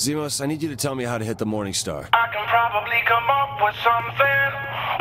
Zimos, I need you to tell me how to hit the Morning Star. I can probably come up with something.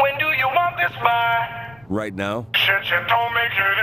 When do you want this by? Right now? Shit, you don't make it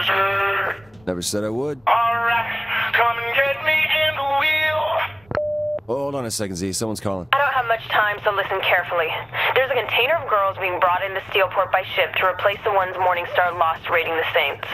easy. Never said I would. Alright, come and get me and we'll. Oh, hold on a second, Z. Someone's calling. I don't have much time, so listen carefully. There's a container of girls being brought into Steelport by ship to replace the ones Morningstar lost raiding the Saints.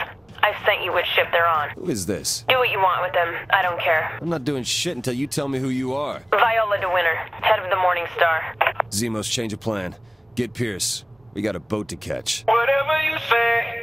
I've sent you which ship they're on. Who is this? Do what you want with them. I don't care. I'm not doing shit until you tell me who you are. Viola DeWynter, head of the Morning Star. Zimos, change of plan. Get Pierce. We got a boat to catch. Whatever you say.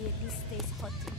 At least stays hot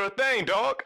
Sure thing, dog.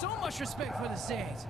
So much respect for the Saints.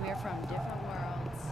We're from different worlds.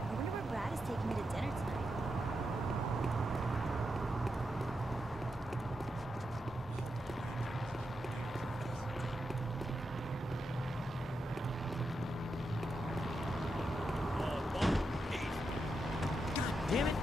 I wonder where Brad is taking me to dinner tonight. Damn it.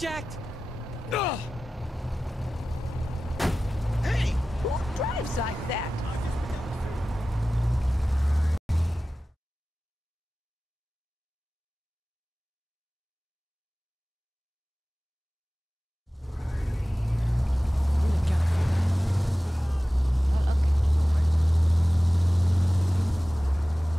Carjacked?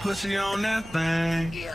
pussy on that thing.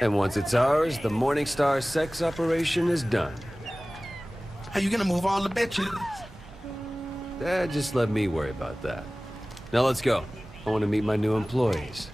And once it's ours, the Morningstar sex operation is done. How you gonna move all the bitches? Eh, just let me worry about that. Now let's go. I want to meet my new employees.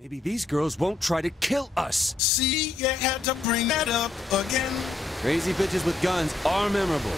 Maybe these girls won't try to kill us. See, you had to bring that up again. Crazy bitches with guns are memorable.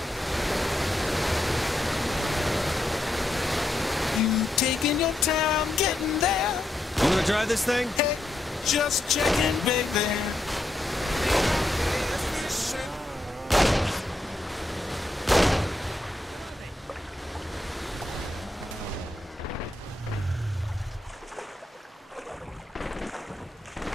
You taking your time getting there. You wanna drive this thing? Hey, just checking, big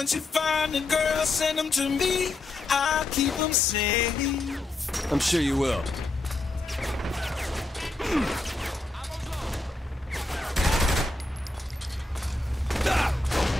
Once you find a girl, send them to me. I'll keep them safe. I'm sure you will.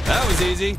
That was easy.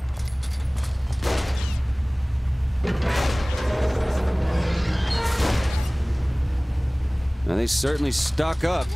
Now they certainly stock up.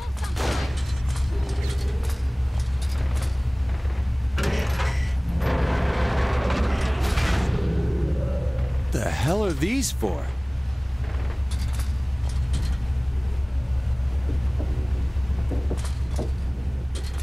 The hell are these for?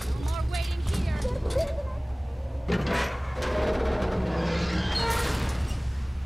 No more waiting here.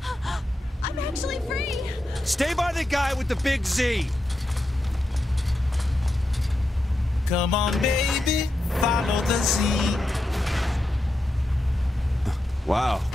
I'm actually free. Stay by the guy with the big Z. Come on, baby, follow the Z. Wow.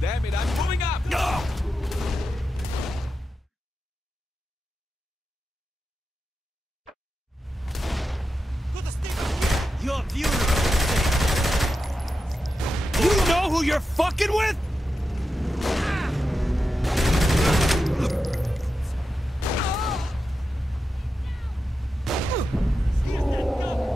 Damn it, I'm moving up! No!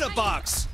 Put in a box?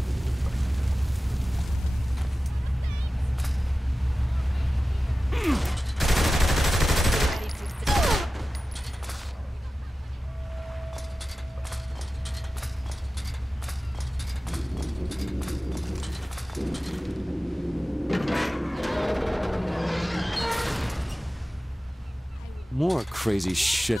Crazy shit.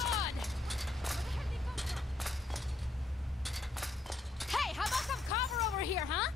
Hey, how about some cover over here, huh?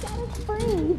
That is free.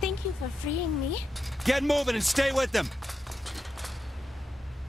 Thank you for freeing me. Get moving and stay with them.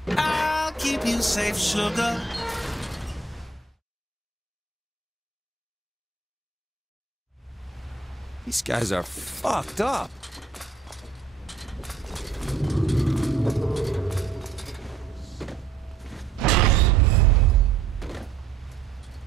I'll keep you safe, sugar. These guys are fucked up.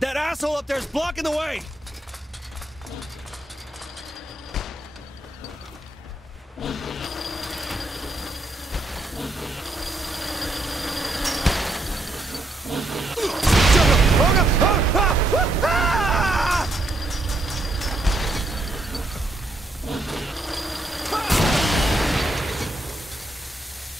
That asshole up there's blocking the way.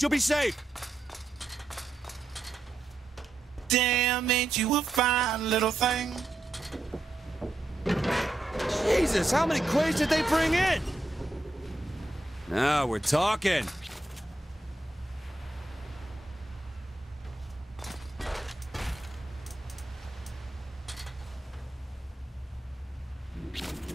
You'll be safe. Damn, ain't you a fine little thing? Jesus, how many crates did they bring in? Now we're talking.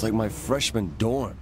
It's like my freshman dorm.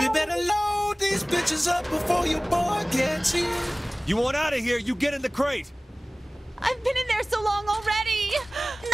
You better load these bitches up before your boy gets here. You want out of here, you get in the crate. I've been in there so long already!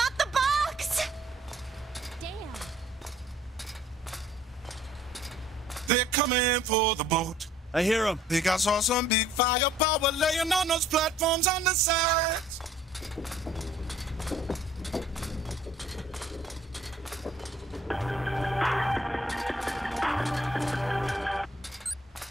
Not the box! Damn. They're coming for the boat. I hear him. Think I saw some big firepower laying on those platforms on the sides.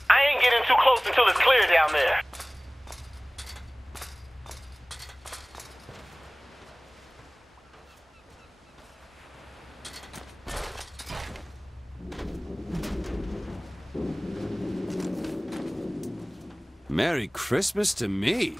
I ain't getting too close until it's clear down there. Merry Christmas to me.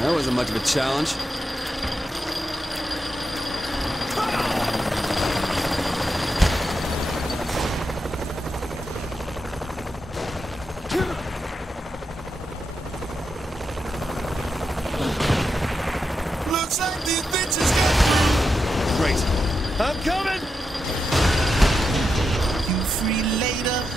That wasn't much of a challenge.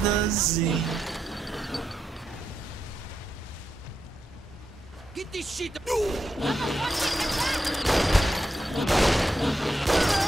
Time with the Z. Get this shit.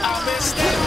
I'll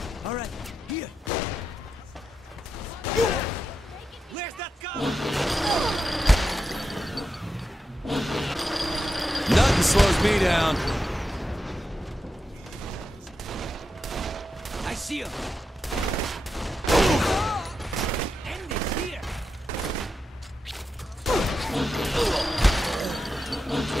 Okay.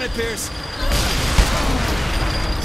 On it, Pierce.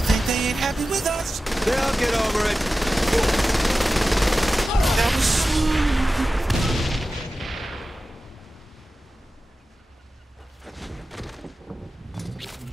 think they ain't happy with us. They'll get over it. That was smooth.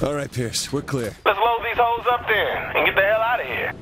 All right, Pierce, we're clear. Let's load these hoes up then and get the hell out of here.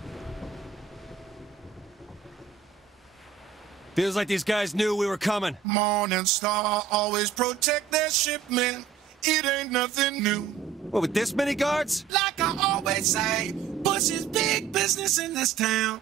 Feels like these guys knew we were coming. Morning Star always protect their shipment. It ain't nothing new. What, with this many guards? Like I always say, Bush is big business in this town.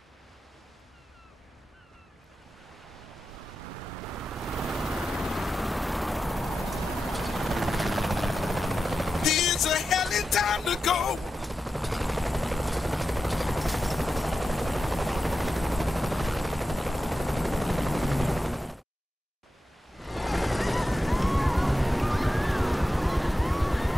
It's a hell time to go.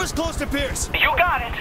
Keep us close to Pierce. You got it.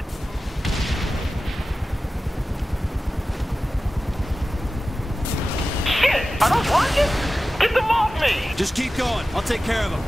Shit, are those rockets? Get them off me! Just keep going. I'll take care of them.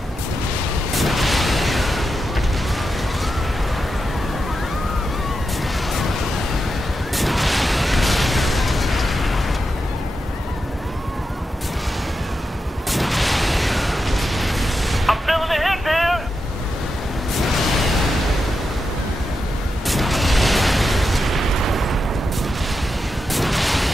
I'm feeling the hit there!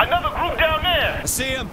Another group down there! I see him.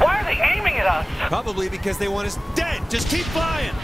Why are they aiming at us? Probably because they want us dead. Just keep flying.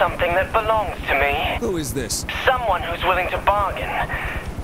Something that belongs to me. Who is this? Someone who's willing to bargain.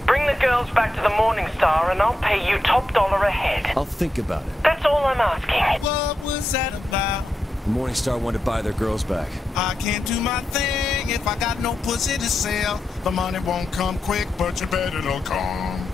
Bring the girls back to the Morning Star and I'll pay you top dollar a head. I'll think about it. That's all I'm asking. What was that about? The Morning Star wanted to buy their girls back. I can't do my thing if I got no pussy to sell. The money won't come quick, but you bet it'll come.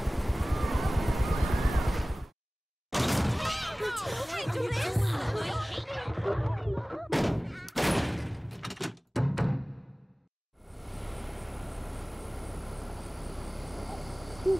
Can't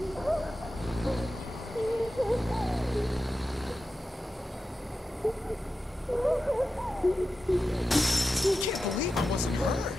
believe I wasn't heard.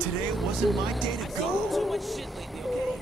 Today wasn't my day to go. Too much shit lately, okay?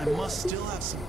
I must still have some.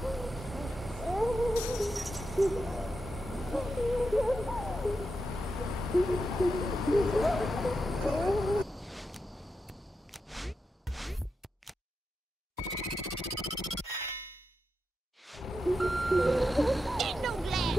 Ain't no glass.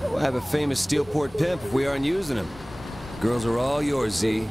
We'll have a famous Steelport pimp if we aren't using him. Girls are all yours, Z.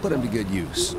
Put them to good use.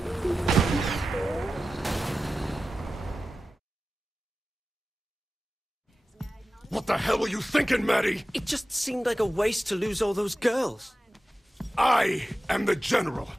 What the hell were you thinking, Maddie? It just seemed like a waste to lose all those girls. I am the general.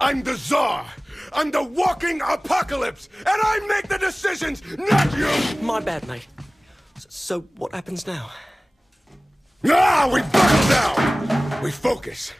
I'm the czar. I'm the walking apocalypse, and I make the decisions, not you. My bad, mate. S- So what happens now? Ah, we buckle down. We focus.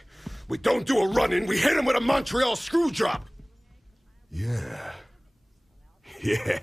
We don't do a run-in. We hit him with a Montreal screw drop. Yeah. Yeah.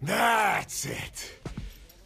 That's it.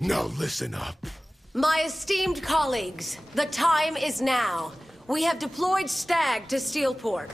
Now listen up. My esteemed colleagues, the time is now. We have deployed Stag to Steelport.